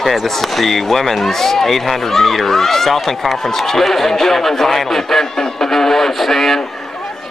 Okay, this is the women's 800 meter Southland Conference Ladies and gentlemen, Championship final. attention to the award stand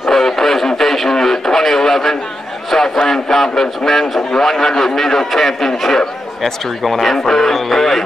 for the presentation of the 2011 Southland Conference Men's 100 Meter Championship. Esther going In out for early lead.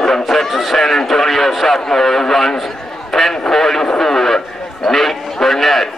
from Texas San Antonio sophomore who runs 1044, Nate Burnett.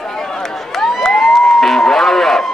The runner-up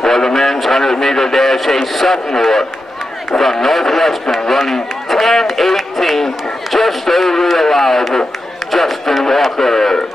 for the men's 100 meter dash, a sophomore from Northwestern running 1018, just over the allowable, Justin Walker.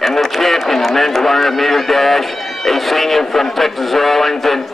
And the champion, men's 100 meter dash, a senior from Texas Arlington,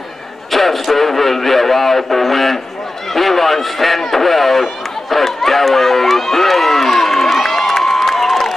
just over the allowable win. He runs 10-12, Cordero Gray.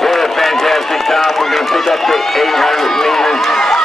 What a fantastic time. We're going to pick up the 800 meters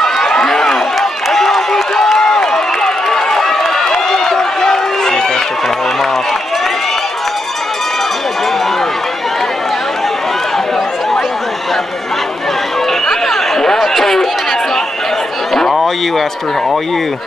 you, Esther, all you.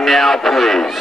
Now, please.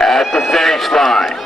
At the finish line.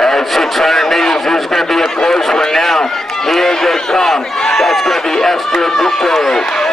At 600 meters, this is going to be a close one now. Here they come. That's going to be Esther Bucco,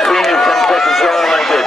senior from Texas Arlington,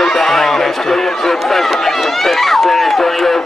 Come on, Grace Esther. Williams, a freshman from San Antonio,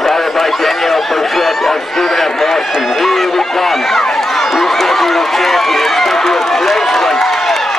followed by Danielle Burchett of Stephen F. Austin. Here we come. Who's going to be the champion? It's going to be a close one.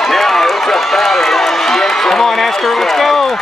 Now it's a battle on the inside. Come on, Esther, let's go.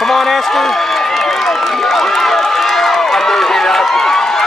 Come on, Esther. I'm moving up.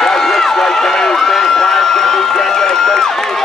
That looks like the new finish going to be Danielle Burchett.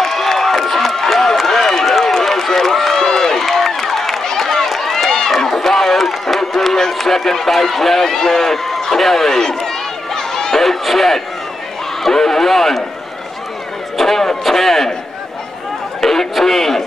And she does well. There is a story. And followed quickly in second by Jasmine Kelly. Burchett will run 210, 18.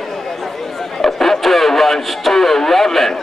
Aputo runs 211,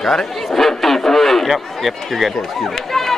Got it? 53. Yep, yep, you're good.